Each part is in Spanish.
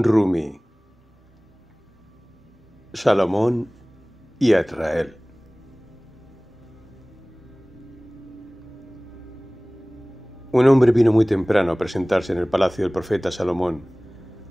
Rumi, Salomón y Israel. Un hombre vino muy temprano a presentarse en el palacio del profeta Salomón,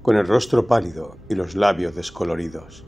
con el rostro pálido y los labios descoloridos.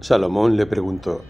Salomón le preguntó,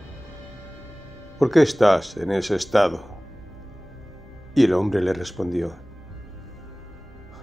¿por qué estás en ese estado? Y el hombre le respondió,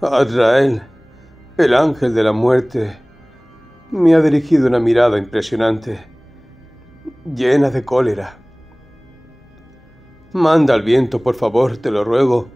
Israel, el ángel de la muerte me ha dirigido una mirada impresionante, llena de cólera. Manda al viento, por favor, te lo ruego,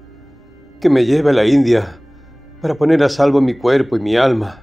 que me lleve a la India para poner a salvo mi cuerpo y mi alma.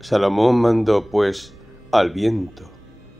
Salomón mandó, pues, al viento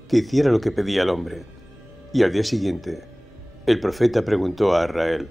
que hiciera lo que pedía el hombre. Y al día siguiente, el profeta preguntó a Israel,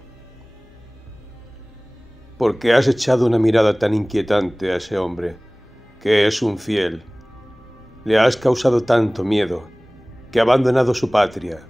¿Por qué has echado una mirada tan inquietante a ese hombre, que es un fiel? Le has causado tanto miedo, que ha abandonado su patria.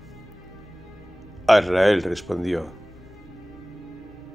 Israel respondió,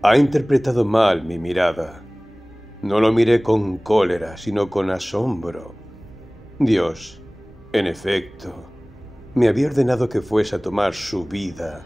Ha interpretado mal mi mirada. No lo miré con cólera, sino con asombro. Dios, en efecto, me había ordenado que fuese a tomar su vida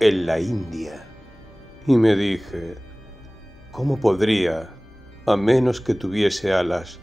en la India. Y me dije, ¿Cómo podría, a menos que tuviese alas,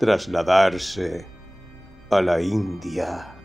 trasladarse a la India?